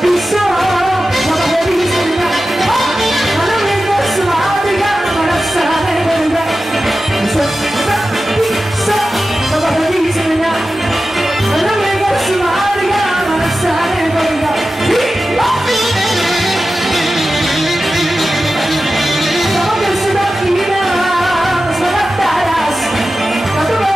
Be stata